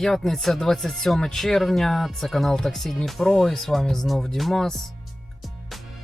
П'ятниця 27 червня, це канал Таксі Дніпро і з вами знов Дімас.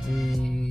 І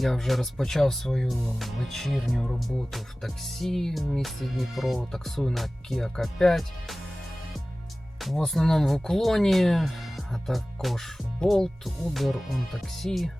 я вже розпочав свою вечірню роботу в таксі в місті Дніпро. Таксую на Kia K5. В основному в уклоні, а також Bolt, Uber, OnTaxi.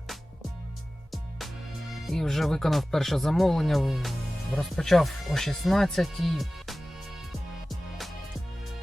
І вже виконав перше замовлення. Розпочав о 16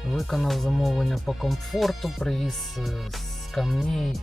Виконав замовлення по комфорту, привіз е, з камней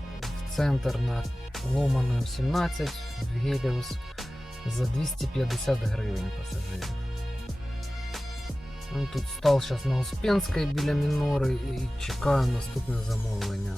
в центр на Ломану 17 в Геліус за 250 гривень пасажирів. Ну, тут став зараз на Успенській біля Мінори і чекаю наступне замовлення.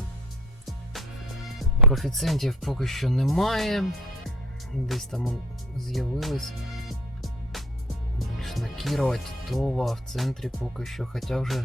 Коефіцієнтів поки що немає. Десь там з'явились. Більш на Кірова, Тітова, в центрі поки що, хоча вже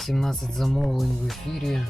17 замовлень в ефірі.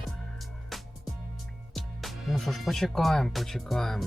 Ну що ж, почекаємо, почекаємо.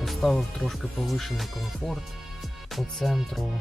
Поставив трошки повишений комфорт по центру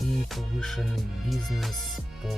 і повишений бізнес по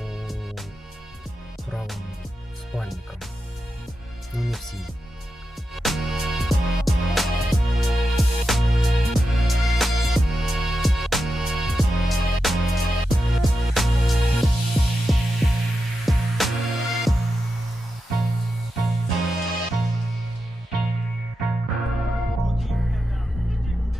правим спальникам. Ну не всі.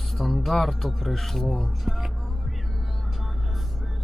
Стандарту прийшло.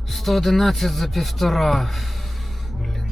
111 за півтора. Блін.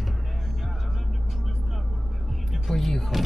Поїхав.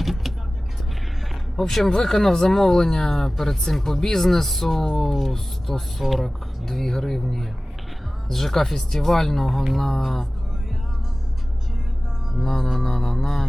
В общем, виконав замовлення перед цим по бізнесу 142 гривні з ЖК фестивального на на на на на на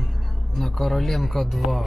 на Короленко 2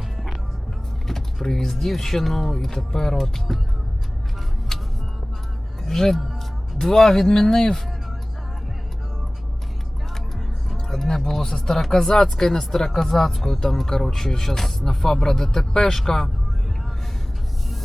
привіз дівчину і тепер от вже два відмінив. Одне було со Староказацької, на Староказацькою, там, коротше, зараз на Фабра ДТПшка.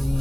І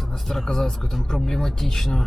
це на Староказацькую там проблематично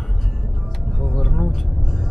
повернуть.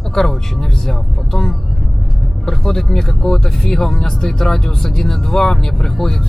Ну, короче, не взяв. Потом приходит мне какого-то фига, у меня стоит радиус 1.2, мне приходит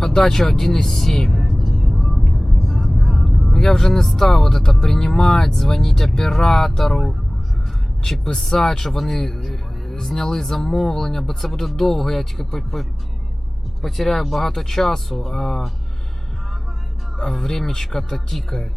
подача 1.7. Ну, Я вже не став от это приймати, дзвонити оператору чи писати, щоб вони е, зняли замовлення, бо це буде довго, я тільки по- по- потеряю багато часу, а, а времечко-то тікає.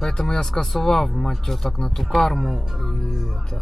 Поэтому я скасував, мать його так на ту карму і это.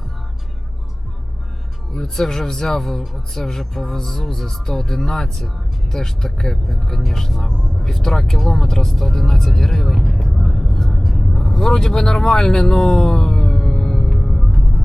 І оце вже взяв, оце вже повезу за 111. Теж таке, блін, звісно. Півтора кілометра 111 гривень. Вроді би нормально, но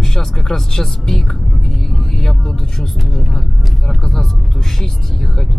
зараз якраз час пік, і, і я буду чувствую на Староказацьку ту 6 їхати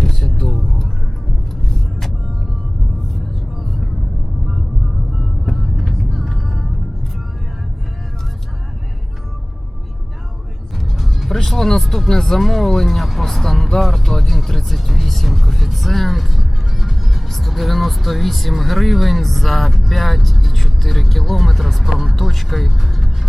досить довго. Прийшло наступне замовлення по стандарту 1,38 коефіцієнт. 198 гривень за 5,4 кілометра з промточкою.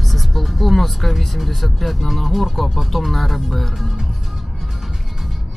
З Сполкомовська 85 на Нагорку, а потім на Реберну.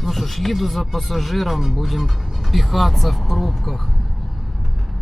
Ну що ж, їду за пасажиром, будемо піхатися в пробках.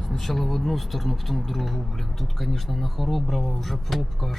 Спочатку в одну сторону, потім в другу. Блін. Тут, звісно, на Хороброво вже пробка аж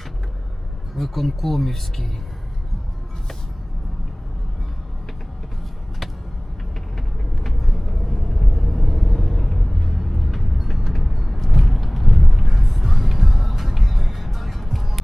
виконкомівський.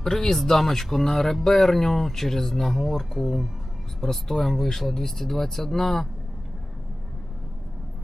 Привіз дамочку на реберню через Нагорку. З простоєм вийшло 221.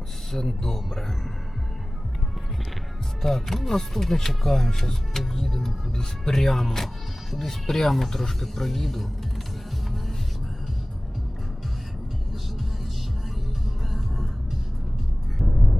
Все добре. Так, ну наступне чекаємо. Зараз поїдемо кудись прямо. Кудись прямо трошки проїду.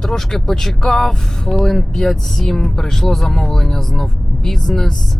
Трошки почекав, хвилин 5-7. Прийшло замовлення знов бізнес.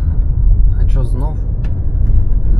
Що знов?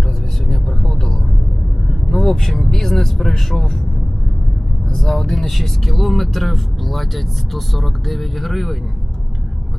Разве сьогодні приходило? Ну, в общем, бізнес прийшов за 1,6 кілометрів, платять 149 гривень.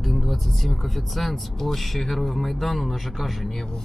1,27 коефіцієнт з площі Героїв Майдану на ЖК Женеву.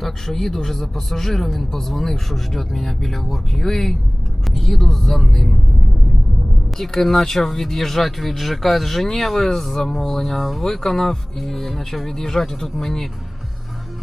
Так що їду вже за пасажиром, він позвонив, що жде мене біля Work.ua. Їду за ним. Тільки почав від'їжджати від ЖК з Женеви, замовлення виконав і почав від'їжджати. І тут мені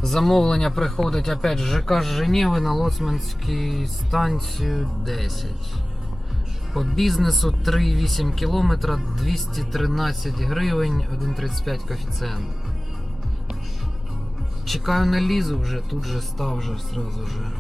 замовлення приходить опять з ЖК з Женеви на Лоцманській станцію 10. По бізнесу 3,8 км, 213 гривень, 1,35 коефіцієнт. Чекаю на лізу вже, тут же став вже сразу же.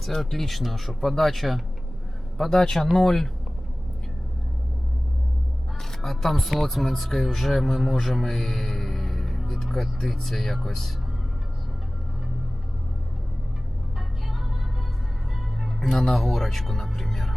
Це отлично, що подача. Подача 0. А там з Лоцманської вже ми можемо і відкатитися якось. На Нагорочку, например.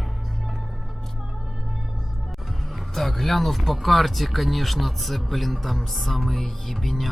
Так, глянув по карті, конечно, це, блін, там саме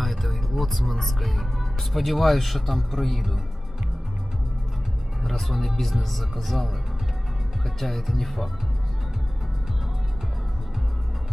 этой Лоцманської. Сподіваюсь, що там проїду. Раз вони бізнес заказали. Хоча це не факт.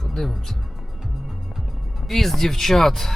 Подивимося. Віз дівчат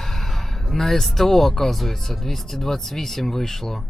на СТО, оказується, 228 вийшло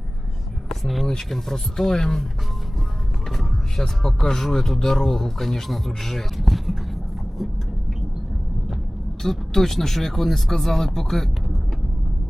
з невеличким простоєм. Сейчас покажу эту дорогу, конечно, тут жесть. Тут точно, що як вони сказали, поки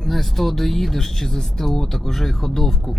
на СТО доїдеш чи з СТО, так уже і ходовку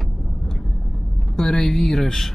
перевіриш.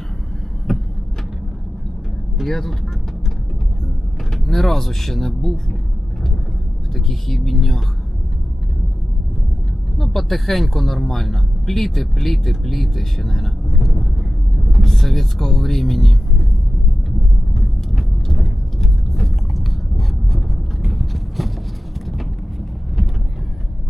Я тут ні разу ще не був в таких їбінях. Ну, потихеньку нормально. Пліти, пліти, пліти ще, наверное, з времени.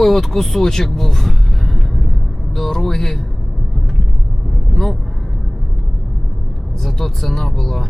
Такой вот кусочек був дороги. Ну, зато ціна була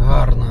гарна.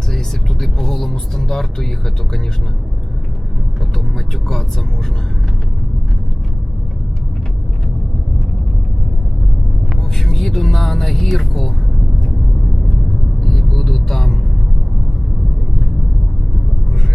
Це якщо б туди по голому стандарту їхати, то, звісно, потім матюкатися можна. В общем, їду на, на гірку і буду там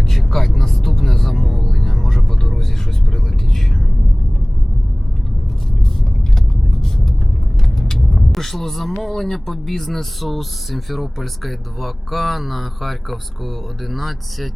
чекати наступне замовлення. Може по дорозі щось прилетить. Прийшло замовлення по бізнесу з Сімферопольської 2К на Харківську 11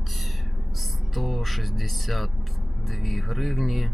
162 гривні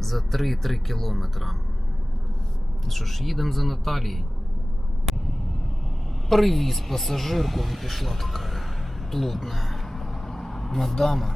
за 3,3 кілометра. Ну Що ж, їдемо за Наталією. Привіз пасажирку, пішла така плотна мадама.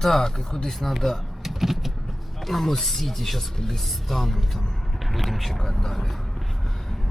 Так, і кудись треба на Мост-Сіті зараз кудись станемо там. Будемо чекати далі.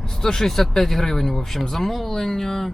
165 гривень, в общем, замовлення.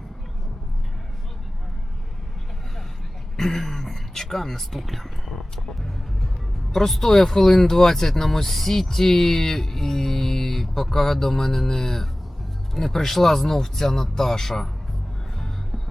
Чекаємо наступне. Простояв хвилин 20 на Мост-Сіті і поки до мене не, не прийшла знов ця Наташа.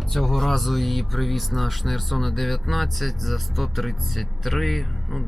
Цього разу її привіз на Шнейрсона 19 за 133. Ну,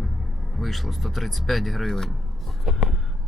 вийшло 135 гривень.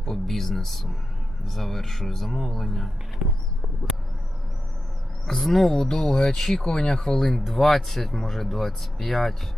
по бізнесу. Завершую замовлення. Знову довге очікування, хвилин 20, може 25.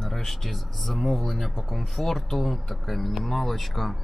Нарешті замовлення по комфорту, така мінімалочка.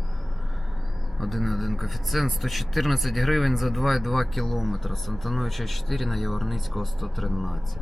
1,1 коефіцієнт, 114 гривень за 2,2 км. Сантановича 4 на Яворницького 113.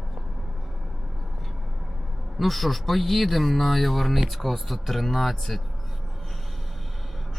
Ну що ж, поїдемо на Яворницького 113.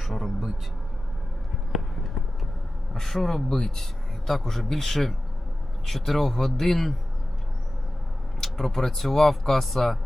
Що робить? А що робить? І так уже більше 4 годин пропрацював каса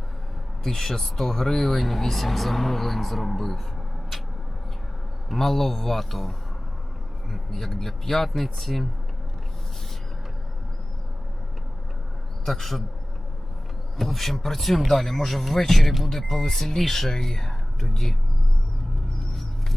1100 гривень, 8 замовлень зробив. Маловато, як для п'ятниці. Так що, в общем, працюємо далі. Може ввечері буде повеселіше і тоді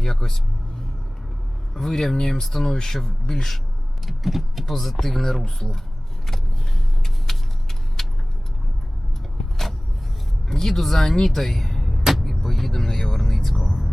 якось вирівняємо становище в більш позитивне русло. Їду за Анітою і поїдемо на Яворницького.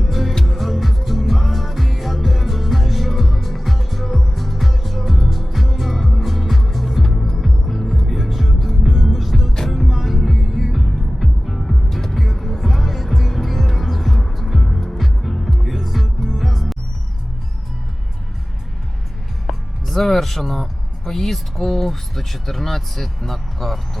Завершено поїздку 114 на карту.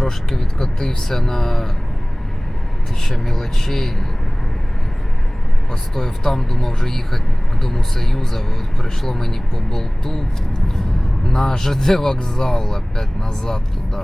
трошки відкотився на тисяча мілочей. Постояв там, думав вже їхати к Дому Союза. От прийшло мені по болту на ЖД вокзал опять назад туди.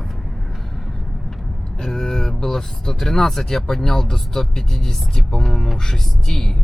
Э, было 113, я поднял до 150, по-моему, 6. І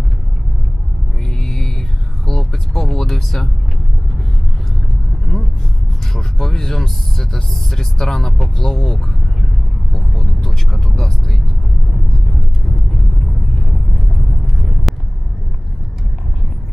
хлопець погодився. Ну, що ж, повезем з, это, з ресторана поплавок. Точка туди стоїть.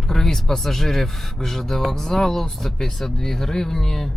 Привіз пасажирів к ЖД вокзалу 152 гривні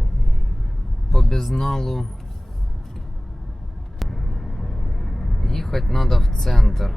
по безналу. Їхати треба в центр.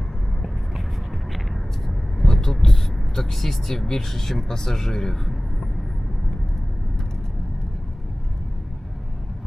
Бо тут таксистів більше, ніж пасажирів.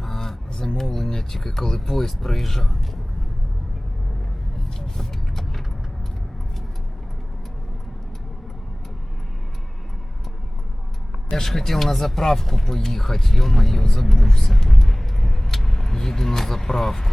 А замовлення тільки коли поїзд проїжджав. Я ж хотів на заправку поїхати, йо-моє, забувся. Їду на заправку.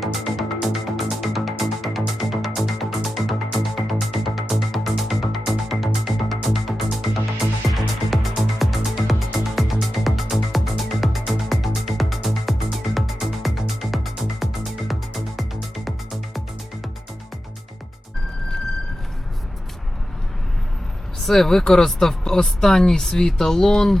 Все, використав останній свій талон.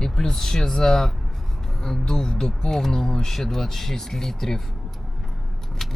І плюс ще задув до повного ще 26 літрів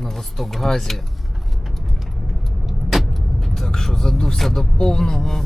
на Восток газі. Так що задувся до повного.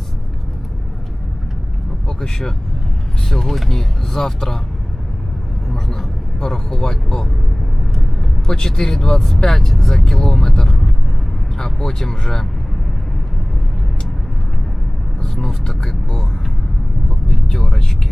Ну, поки що сьогодні, завтра можна порахувати по, по 4,25 за кілометр, а потім вже знов таки по, по п'ятерочки.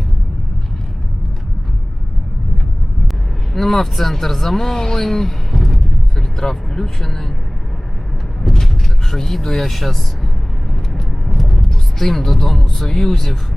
Нема в центр замовлень, фільтра включений. Так що їду я зараз пустим додому союзів.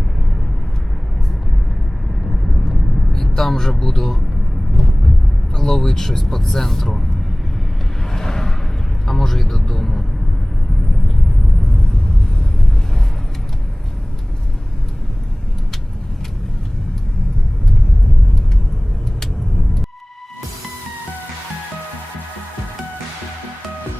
І там вже буду ловити щось по центру.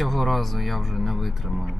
Третього разу я вже не витримаю.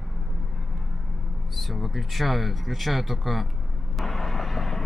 Все, виключаю. Включаю тільки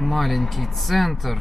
маленький центр.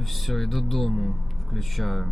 І все, і додому включаю.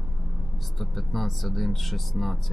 115, 1.16.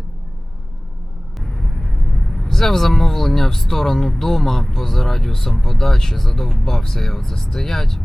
Взяв замовлення в сторону дома поза радіусом подачі, задовбався я оце стоять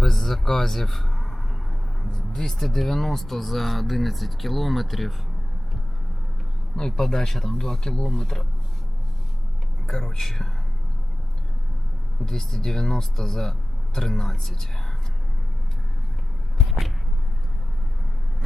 без заказів. 290 за 11 кілометрів. Ну і подача там 2 кілометри. Коротше. 290 за 13.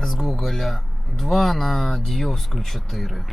З Гоголя 2 на Дійовську 4.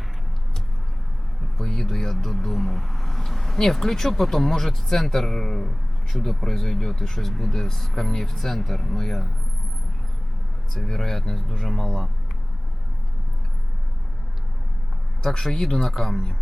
Поїду я додому. Не, включу потом, может в центр э, чудо произойдет и щось буде з камней в центр, но я. Це вероятність дуже мала. Так що їду на камні.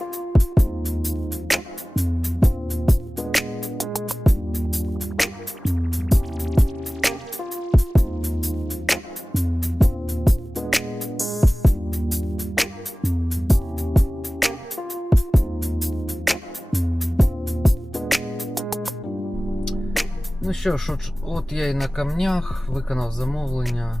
Що ж, от, я і на камнях виконав замовлення.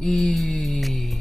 І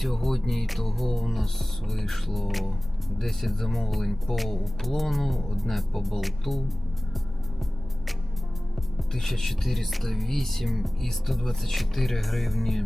сьогодні того у нас вийшло 10 замовлень по уклону, одне по болту. 1408 і 124 гривні.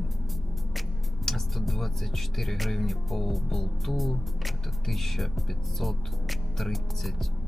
124 гривні по болту. Це 1530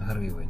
гривень.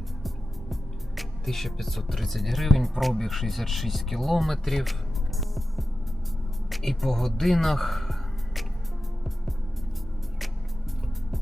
1530 гривень, пробіг 66 кілометрів. І по годинах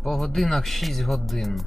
По годинах 6 годин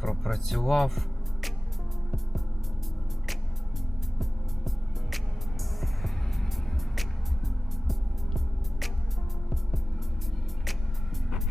пропрацював.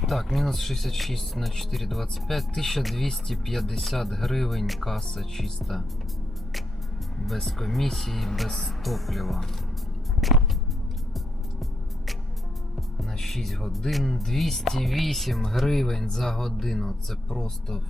Так, мінус 66 на 4,25, 1250 гривень, каса чиста. Без комісії, без топлива. На 6 годин 208 гривень за годину. Це просто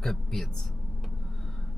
капець.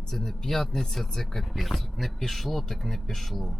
Це не п'ятниця, це капець. От не пішло, так не пішло.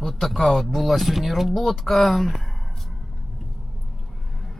От така от була сьогодні роботка.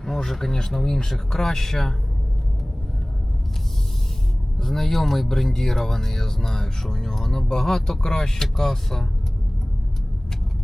Може, звісно, в інших краще. Знайомий брендірований, я знаю, що у нього набагато краще каса.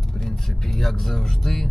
В принципі, як завжди.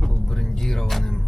По брендірованим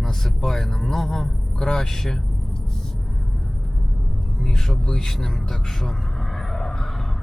насипає намного краще, ніж обичним, так що.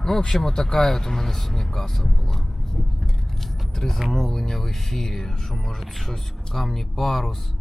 Ну, в общем, отака от у мене сьогодні каса була. Три замовлення в ефірі. Що може щось камні парус.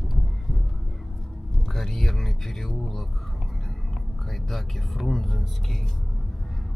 Кар'єрний переулок. блін, Кайдаки Фрунзенський.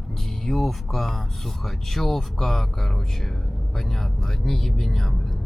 Діївка, Сухачевка, короче, понятно. Одни ебеня, блин,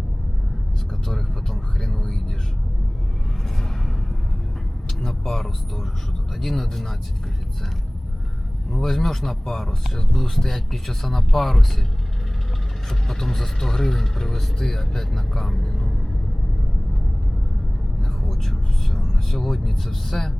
с которых потом хрен выйдешь. На парус тоже, что тут? 1.11 коэффициент. Ну возьмешь на парус, сейчас буду стоять півчаса на парусі, Щоб потом за 100 гривень привезти опять на камні. Ну, не хочу. Все. На сьогодні це все.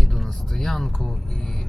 Їду на стоянку і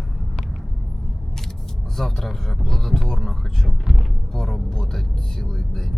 завтра вже плодотворно хочу поработати цілий день.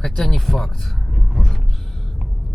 Хоча не факт. Может,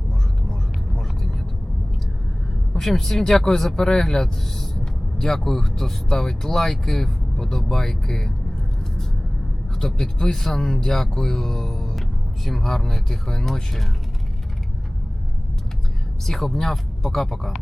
может, может, может і нет. В общем, всім дякую за перегляд. Дякую, хто ставить лайки, вподобайки. Хто підписан, дякую. Всім гарної тихої ночі. Всіх обняв. Пока-пока.